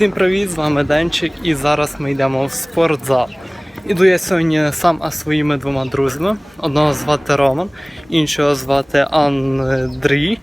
Всім привіт, з вами Денчик, і зараз ми йдемо в спортзал. Іду я сьогодні сам, а своїми двома друзями. Одного звати Роман, іншого звати Андрій.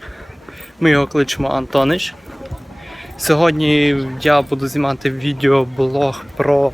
Ми його кличемо Антонич. Сьогодні я буду знімати відеоблог про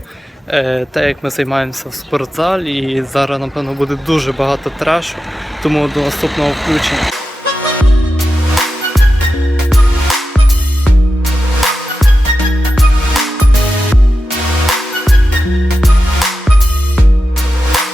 е, те, як ми займаємося в спортзалі. І зараз, напевно, буде дуже багато трешу, тому до наступного включення.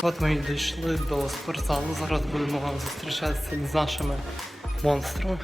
От ми дійшли до спортзалу. Зараз будемо зустрічатися з нашими монстрами.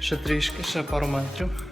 Ще трішки, ще пару метрів.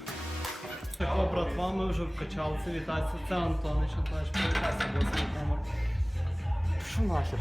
О, братва, ми вже в качалці. Вітайся. Це Антонич, Антонич, привітайся до своєї камери. Що нахер?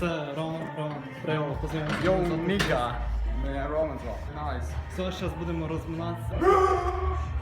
Це Роман, Роман. Приємно познайомитися. Йоу, Міга. Мене Роман звав. Найс. Все, зараз будемо розминатися.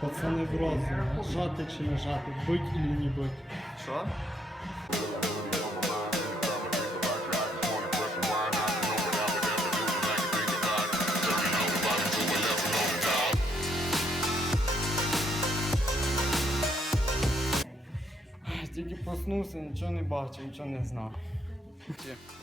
Пацани в розумі, жати чи не жати, бить чи не бить. Що? Тільки проснувся, нічого не бачив, нічого не знав.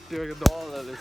Передолились.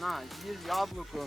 На, їж яблуко.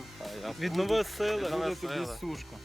Віднови сили. Буде тобі сушка.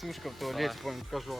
Сушка в туалеті, помню, кажу.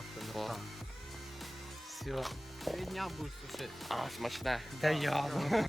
Сіла. Три дня будеш сушити. А, смачне. Да яблуко?